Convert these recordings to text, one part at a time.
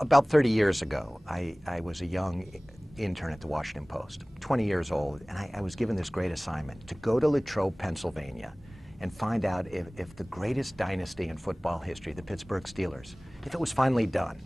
About 30 years ago, I, I was a young intern at the Washington Post, 20 years old, and I, I was given this great assignment to go to Latrobe, Pennsylvania, and find out if, if the greatest dynasty in football history, the Pittsburgh Steelers, if it was finally done.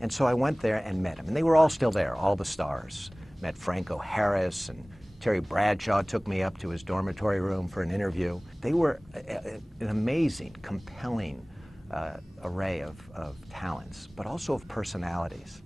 And so I went there and met them, and they were all still there, all the stars. Met Franco Harris, and Terry Bradshaw took me up to his dormitory room for an interview. They were a, a, an amazing, compelling uh, array of, of talents, but also of personalities.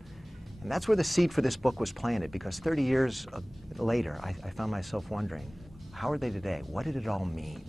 And that's where the seed for this book was planted because 30 years uh, later, I, I, found myself wondering, how are they today? What did it all mean?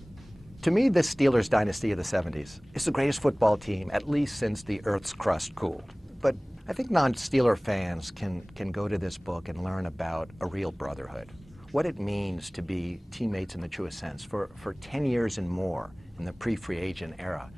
To me, this Steelers dynasty of the 70s is the greatest football team, at least since the Earth's crust cooled. But I think non-Steeler fans can, can go to this book and learn about a real brotherhood, what it means to be teammates in the truest sense. For, for 10 years and more in the pre-free agent era,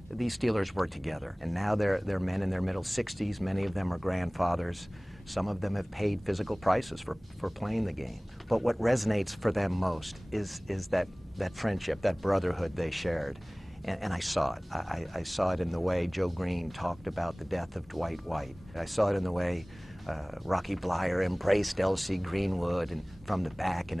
these Steelers were together. And now they're, they're men in their middle 60s. Many of them are grandfathers. Some of them have paid physical prices for, for playing the game. But what resonates for them most is, is that, that friendship, that brotherhood they shared. And, and I saw it. I, I, saw it in the way Joe Greene talked about the death of Dwight White. I saw it in the way uh, Rocky Bleier embraced L.C. Greenwood and from the back, and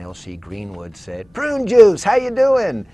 L.C. Greenwood said, "Prune juice, how you doing?"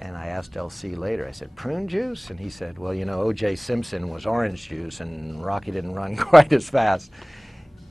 And I asked LC later, I said, prune juice? And he said, well, you know, O.J. Simpson was orange juice and Rocky didn't run quite as fast.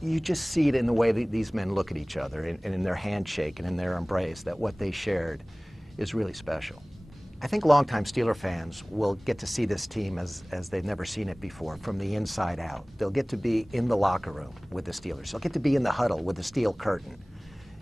You just see it in the way that these men look at each other and, in their handshake and in their embrace, that what they shared is really special. I think longtime Steeler fans will get to see this team as, as they've never seen it before, from the inside out. They'll get to be in the locker room with the Steelers. They'll get to be in the huddle with the steel curtain.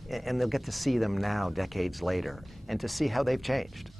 And they'll get to see them now, decades later, and to see how they've changed.